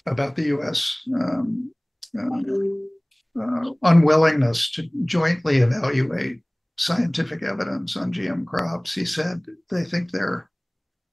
about the U.S. Um, uh, uh, unwillingness to jointly evaluate scientific evidence on GM crops. He said they think they're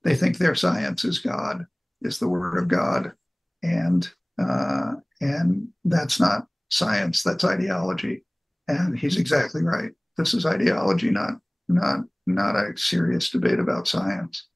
they think their science is God, is the word of God, and uh, and that's not science. That's ideology, and he's exactly right. This is ideology, not not not a serious debate about science.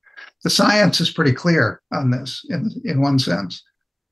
The science is pretty clear on this in in one sense.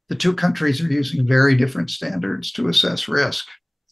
The two countries are using very different standards to assess risk,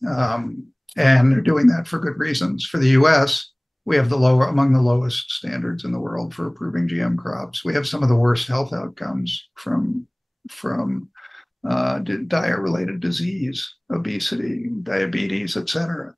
um, and they're doing that for good reasons. For the U.S., we have the lower among the lowest standards in the world for approving GM crops. We have some of the worst health outcomes from from uh, diet-related disease, obesity, diabetes, etc.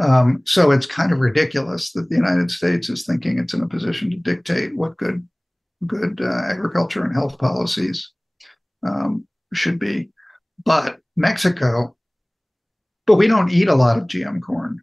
Um, so it's kind of ridiculous that the United States is thinking it's in a position to dictate what good good uh, agriculture and health policies um, should be. But Mexico, but we don't eat a lot of GM corn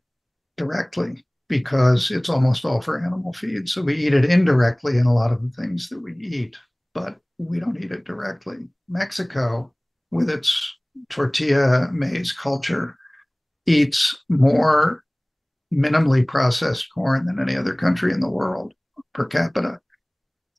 directly because it's almost all for animal feed. So we eat it indirectly in a lot of the things that we eat, but we don't eat it directly. Mexico, with its tortilla maize culture, eats more minimally processed corn than any other country in the world per capita.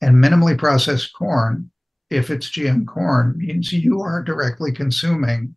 And minimally processed corn, if it's GM corn, means you are directly consuming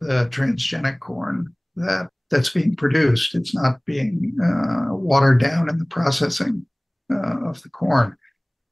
the transgenic corn that that's being produced. It's not being uh, watered down in the processing uh, of the corn.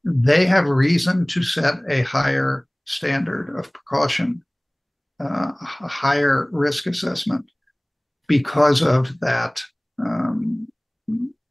They have reason to set a higher standard of precaution, uh, a higher risk assessment because of that, um,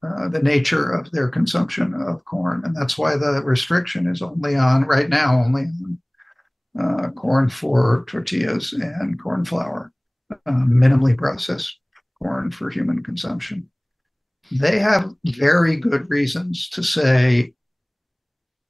uh, the nature of their consumption of corn. And that's why the restriction is only on, right now, only on uh, corn for tortillas and corn flour, uh, minimally processed corn for human consumption. They have very good reasons to say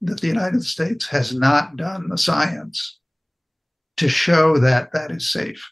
that the United States has not done the science to show that that is safe.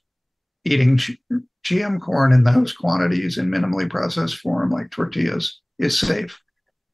Eating G- GM corn in those quantities in minimally processed form, like tortillas, is safe.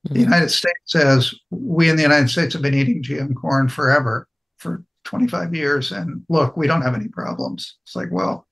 Mm-hmm. The United States says we in the United States have been eating GM corn forever, for 25 years, and look, we don't have any problems. It's like, well,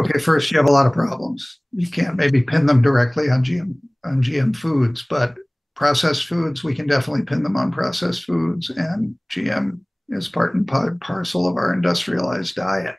okay, first you have a lot of problems. You can't maybe pin them directly on GM on GM foods, but processed foods we can definitely pin them on processed foods, and GM is part and parcel of our industrialized diet.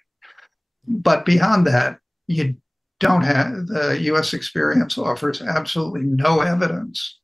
But beyond that, you don't have the U.S. experience offers absolutely no evidence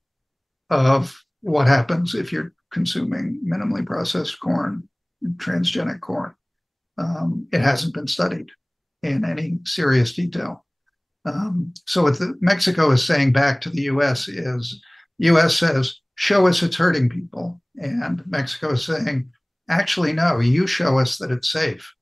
of what happens if you're consuming minimally processed corn, transgenic corn. Um, it hasn't been studied in any serious detail. Um, so what the, Mexico is saying back to the U.S. is, U.S. says, "Show us it's hurting people," and Mexico is saying, "Actually, no. You show us that it's safe."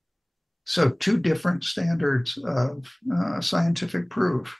So two different standards of uh, scientific proof,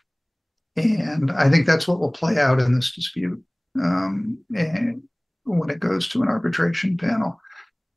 and I think that's what will play out in this dispute um, and when it goes to an arbitration panel.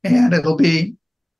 and it'll be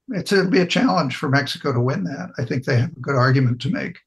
it's it'll be a challenge for Mexico to win that. I think they have a good argument to make,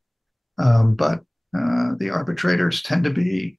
um, but uh, the arbitrators tend to be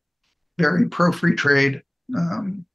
very pro free trade. Um,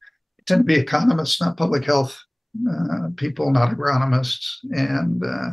tend to be economists, not public health uh, people, not agronomists, and uh,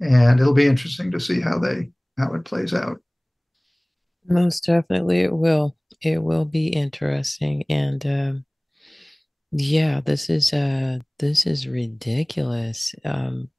and it'll be interesting to see how they how it plays out. Most definitely, it will. It will be interesting, and um, yeah, this is uh this is ridiculous. Um,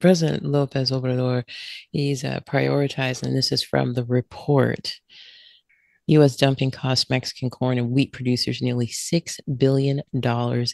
President Lopez Obrador, he's uh, prioritizing. This is from the report U.S. dumping cost Mexican corn and wheat producers nearly $6 billion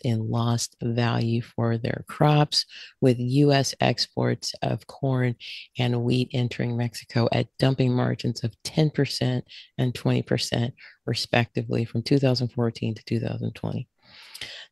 in lost value for their crops, with U.S. exports of corn and wheat entering Mexico at dumping margins of 10% and 20%, respectively, from 2014 to 2020.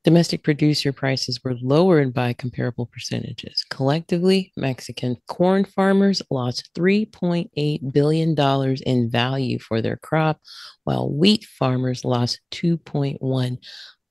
Domestic producer prices were lowered by comparable percentages. Collectively, Mexican corn farmers lost $3.8 billion in value for their crop, while wheat farmers lost $2.1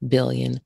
billion.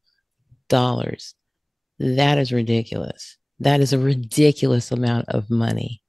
That is ridiculous. That is a ridiculous amount of money.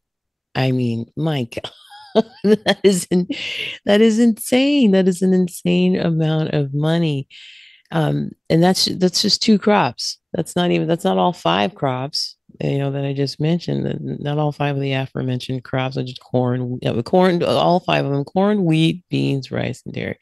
I mean, my God, that is that is insane. That is an insane amount of money um, and that's that's just two crops. That's not even that's not all five crops. You know that I just mentioned. Not all five of the aforementioned crops are just corn. Corn, all five of them: corn, wheat, beans, rice, and dairy.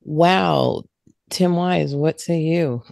Wow, Tim Wise, what say you?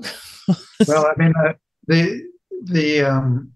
well, I mean, uh, the the um,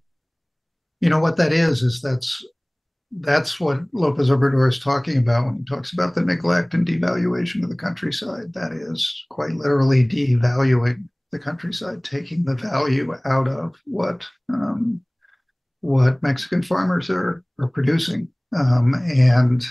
you know what that is is that's that's what Lopez Obrador is talking about when he talks about the neglect and devaluation of the countryside. That is quite literally devaluing the countryside, taking the value out of what um, what Mexican farmers are are producing, um, and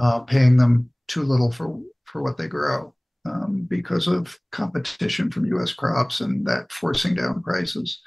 uh, paying them too little for for what they grow um, because of competition from U.S. crops and that forcing down prices.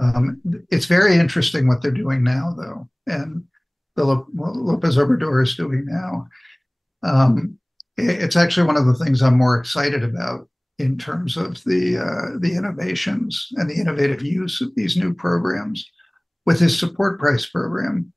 Um, it's very interesting what they're doing now, though, and the Lopez Obrador is doing now. Um, it's actually one of the things I'm more excited about in terms of the uh, the innovations and the innovative use of these new programs. With his support price program,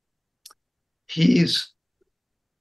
he's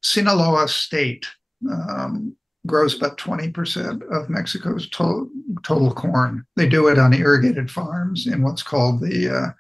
Sinaloa State um, grows about 20% of Mexico's total, total corn. They do it on irrigated farms in what's called the uh,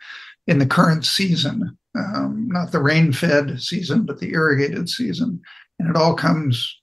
in the current season, um, not the rain fed season, but the irrigated season. And it all comes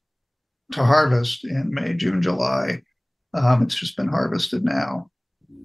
to harvest in May, June, July. Um, it's just been harvested now.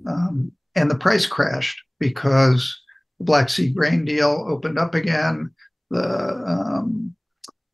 Um, and the price crashed because the Black Sea grain deal opened up again. The um,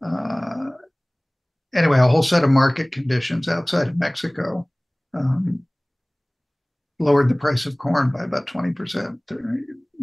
uh, anyway, a whole set of market conditions outside of Mexico um, lowered the price of corn by about 20%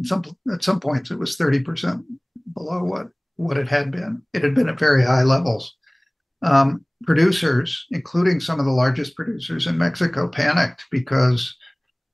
some at some points it was 30% below what what it had been. It had been at very high levels. Um, producers, including some of the largest producers in Mexico, panicked because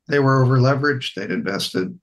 they were over leveraged. They'd invested,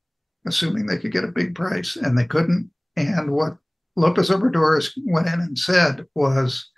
assuming they could get a big price, and they couldn't. And what Lopez Obrador went in and said was,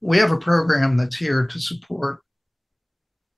"We have a program that's here to support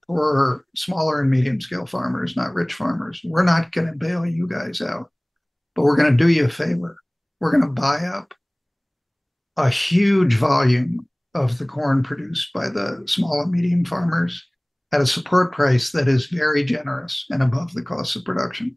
for smaller and medium scale farmers, not rich farmers. We're not going to bail you guys out, but we're going to do you a favor. We're going to buy up a huge volume of the corn produced by the small and medium farmers at a support price that is very generous and above the cost of production.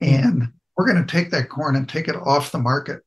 And we're going to take that corn and take it off the market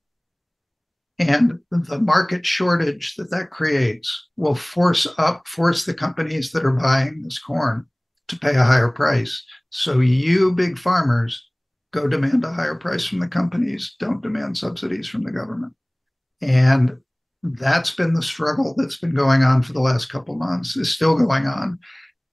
and the market shortage that that creates will force up force the companies that are buying this corn to pay a higher price. So you big farmers go demand a higher price from the companies don't demand subsidies from the government. And that's been the struggle that's been going on for the last couple months is still going on.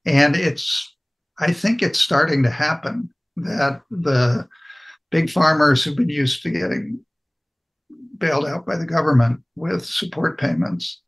And it's i think it's starting to happen that the big farmers who've been used to getting bailed out by the government with support payments.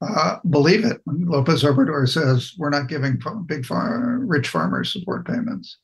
Uh, believe it when Lopez Obrador says we're not giving big far, rich farmers support payments.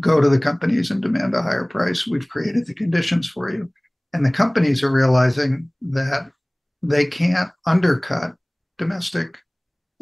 Go to the companies and demand a higher price. We've created the conditions for you. And the companies are realizing that they can't undercut domestic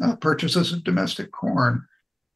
uh, purchases of domestic corn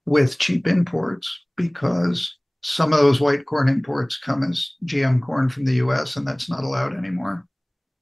with cheap imports because some of those white corn imports come as GM corn from the U.S., and that's not allowed anymore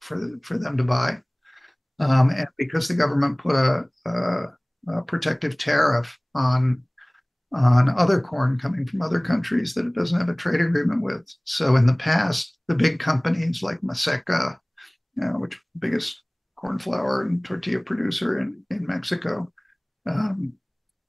for for them to buy. Um, and because the government put a, a, a, protective tariff on on other corn coming from other countries that it doesn't have a trade agreement with. So in the past, the big companies like Maseca, you know, which biggest corn flour and tortilla producer in, in Mexico, um,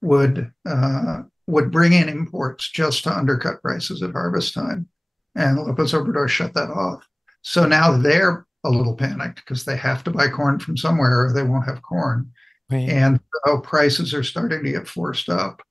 would uh, would bring in imports just to undercut prices at harvest time, and Lopez Obrador shut that off. So now they're a little panicked because they have to buy corn from somewhere or they won't have corn, right. and so prices are starting to get forced up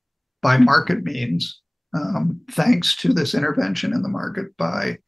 by market means, um, thanks to this intervention in the market by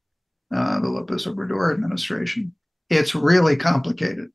uh, the Lopez Obrador administration. It's really complicated,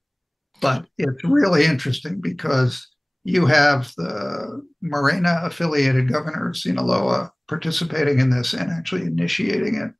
but it's really interesting because you have the Morena affiliated governor of Sinaloa participating in this and actually initiating it.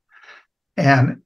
And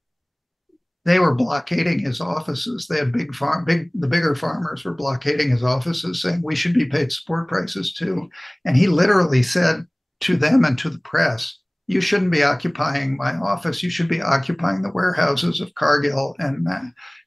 they were blockading his offices. They had big farm, big the bigger farmers were blockading his offices, saying we should be paid support prices too. And he literally said to them and to the press, "You shouldn't be occupying my office. You should be occupying the warehouses of Cargill and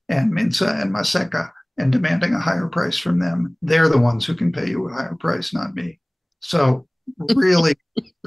and Minsa and Maseca and demanding a higher price from them. They're the ones who can pay you a higher price, not me." So really,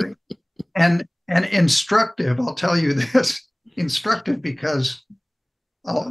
and and instructive. I'll tell you this instructive because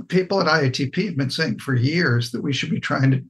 people at IATP have been saying for years that we should be trying to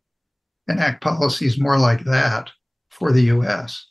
enact policies more like that for the US.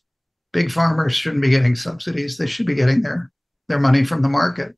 Big farmers shouldn't be getting subsidies. They should be getting their, their money from the market.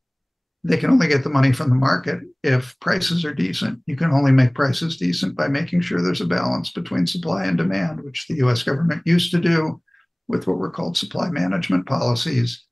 They can only get the money from the market if prices are decent. You can only make prices decent by making sure there's a balance between supply and demand, which the US government used to do with what were called supply management policies.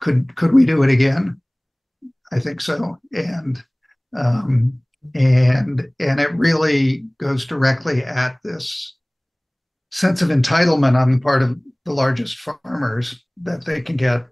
Could could we do it again? I think so. And um, and and it really goes directly at this sense of entitlement on the part of the largest farmers that they can get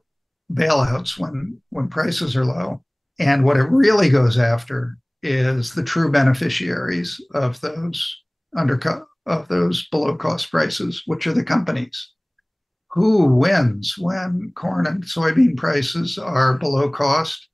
bailouts when when prices are low. And what it really goes after is the true beneficiaries of those undercut of those below cost prices which are the companies. Who wins when corn and soybean prices are below cost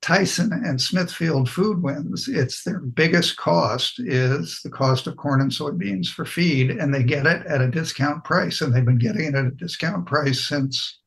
Tyson and Smithfield food wins, it's their biggest cost is the cost of corn and soybeans for feed, and they get it at a discount price. And they've been getting it at a discount price since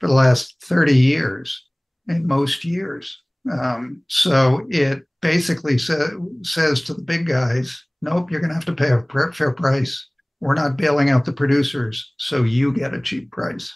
for the last 30 years, in most years. Um, so it basically sa- says to the big guys, nope, you're going to have to pay a fair price. We're not bailing out the producers, so you get a cheap price.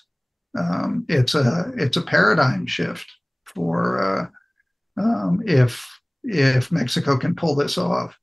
Um, it's a it's a paradigm shift for uh, um, if if Mexico can pull this off.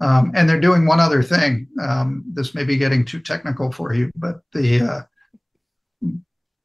Um, and they're doing one other thing. Um, this may be getting too technical for you, but the uh,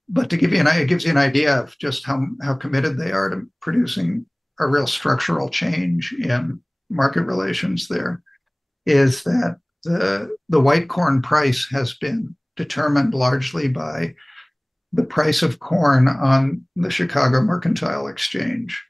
but to give you an it gives you an idea of just how how committed they are to producing a real structural change in market relations. There is that the the white corn price has been determined largely by the price of corn on the Chicago Mercantile Exchange,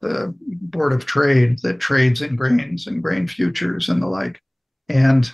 the Board of Trade that trades in grains and grain futures and the like. And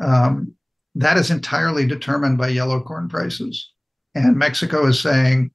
um, that is entirely determined by yellow corn prices. And Mexico is saying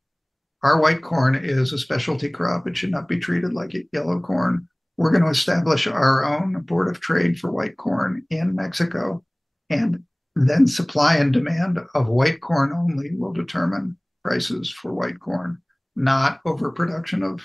our white corn is a specialty crop. It should not be treated like yellow corn. We're going to establish our own Board of Trade for white corn in Mexico. And then supply and demand of white corn only will determine prices for white corn, not overproduction of,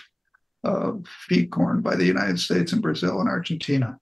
of feed corn by the United States and Brazil and Argentina.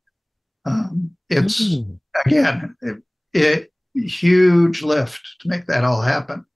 Um, it's mm. again, it, it, huge lift to make that all happen,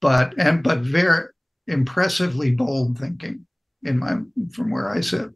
but and but very impressively bold thinking in my from where I sit.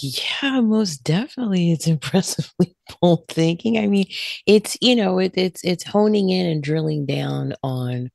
Yeah, most definitely. It's impressively bold thinking. I mean, it's you know, it, it's it's honing in and drilling down on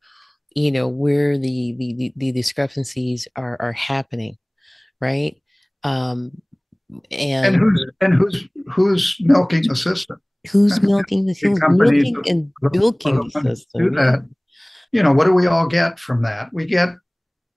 you know where the the the, the discrepancies are are happening, right? Um, and, and who's and who's who's milking the system? Who's milking the who's milking and bilking the system? Do that. You know, what do we all get from that? We get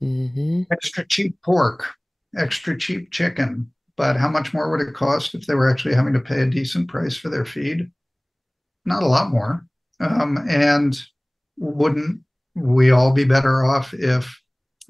mm-hmm. extra cheap pork, extra cheap chicken, but how much more would it cost if they were actually having to pay a decent price for their feed? Not a lot more. Um, and wouldn't we all be better off if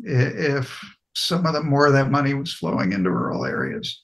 if some of the more of that money was flowing into rural areas.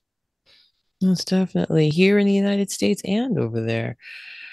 Most definitely here in the United States and over there.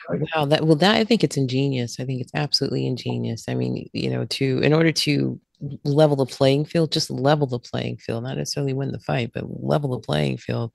Wow, that well, that I think it's ingenious. I think it's absolutely ingenious. I mean, you know, to in order to level the playing field, just level the playing field, not necessarily win the fight, but level the playing field.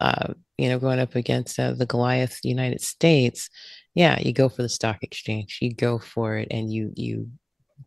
Uh, you know, going up against uh, the Goliath United States, yeah, you go for the stock exchange. You go for it, and you you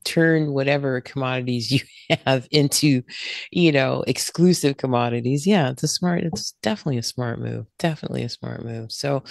turn whatever commodities you have into, you know, exclusive commodities. Yeah, it's a smart, it's definitely a smart move. Definitely a smart move. So,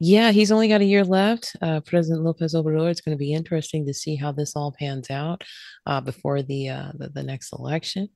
yeah, he's only got a year left. Uh, President Lopez Obrador, it's going to be interesting to see how this all pans out uh, before the, uh, the, the next election.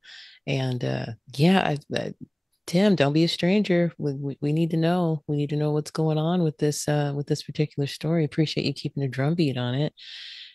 And uh, yeah, I, I, Tim, don't be a stranger. We, we, we, need to know. We need to know what's going on with this uh, with this particular story. Appreciate you keeping a drumbeat on it.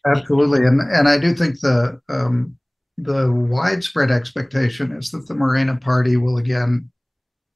Absolutely, and and I do think the um, the widespread expectation is that the Morena Party will again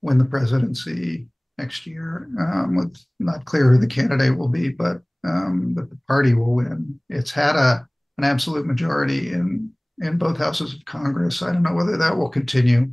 win the presidency next year. Um, with not clear who the candidate will be, but um, that the party will win. It's had a an absolute majority in in both houses of Congress. I don't know whether that will continue,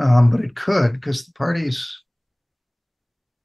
um, but it could because the party's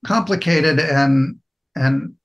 complicated and and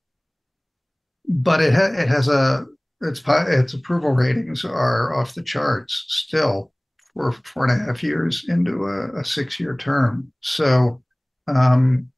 but it ha- it has a its its approval ratings are off the charts still for four and a half years into a, a six year term. So, um,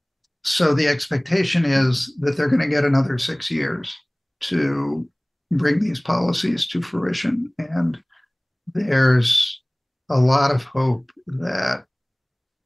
so the expectation is that they're going to get another six years to bring these policies to fruition, and there's a lot of hope that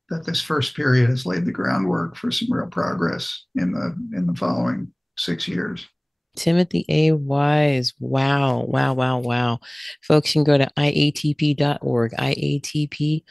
that this first period has laid the groundwork for some real progress in the in the following six years. Timothy A. Wise. Wow, wow, wow, wow. Folks, you can go to iatp.org, iatp.org,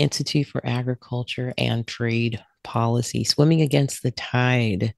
Institute for Agriculture and Trade Policy, Swimming Against the Tide.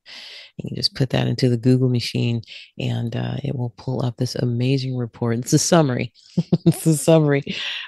You can just put that into the Google machine and uh, it will pull up this amazing report. It's a summary. it's a summary.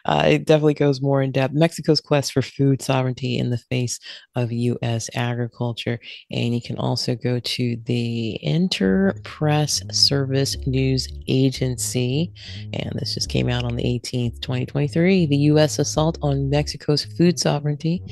Uh, it definitely goes more in depth. Mexico's quest for food sovereignty in the face of U.S. agriculture. And you can also go to the Interpress Service News Agency. And this just came out on the 18th, 2023. The U.S. assault on Mexico's food sovereignty,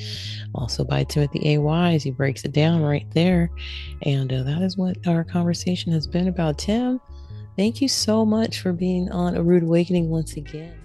also by Timothy A. Wise. He breaks it down right there. And uh, that is what our conversation has been about. Tim, thank you so much for being on A Rude Awakening once again.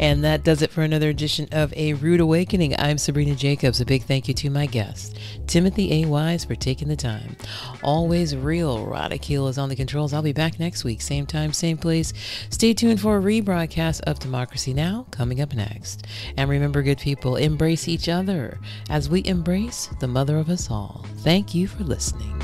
And that does it for another edition of A Rude Awakening. I'm Sabrina Jacobs. A big thank you to my guest, Timothy A. Wise, for taking the time. Always real. Rodakil is on the controls. I'll be back next week, same time, same place. Stay tuned for a rebroadcast of Democracy Now! coming up next. And remember, good people, embrace each other as we embrace the mother of us all. Thank you for listening.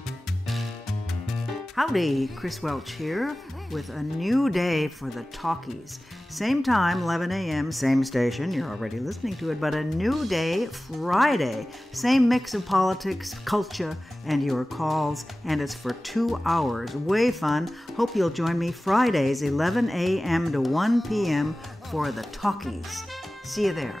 Howdy, Chris Welch here with a new day for the talkies. Same time, 11 a.m., same station. You're already listening to it, but a new day, Friday. Same mix of politics, culture, and your calls. And it's for two hours. Way fun. Hope you'll join me Fridays, 11 a.m. to 1 p.m. for the talkies. See you there.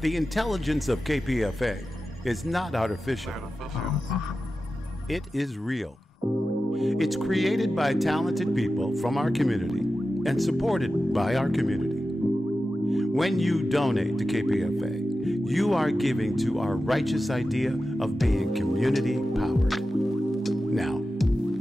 The intelligence of KPFA is not artificial. It is real. It's created by talented people from our community and supported by our community. When you donate to KPFA, you are giving to our righteous idea of being community powered. Now,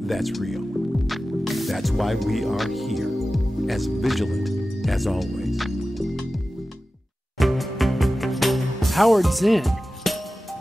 that's real. That's why we are here, as vigilant as always. Howard Zinn.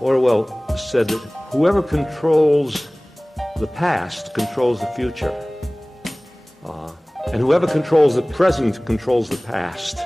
Orwell said that whoever controls the past controls the future. Uh, and whoever controls the present controls the past.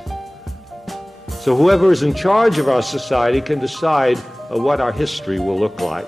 So whoever is in charge of our society can decide uh, what our history will look like.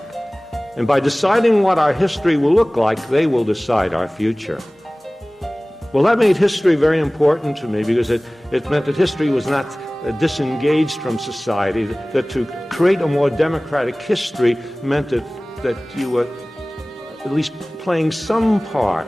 And by deciding what our history will look like, they will decide our future. Well, that made history very important to me because it, it meant that history was not disengaged from society, that, that to create a more democratic history meant that, that you were at least playing some part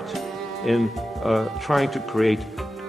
in uh, trying to create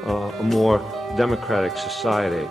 uh, a more democratic society.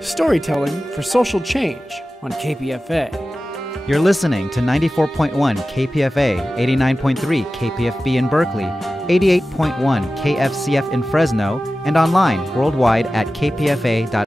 Storytelling for social change on KPFA. You're listening to 94.1 KPFA, 89.3 KPFB in Berkeley, 88.1 KFCF in Fresno, and online worldwide at kpfa.org.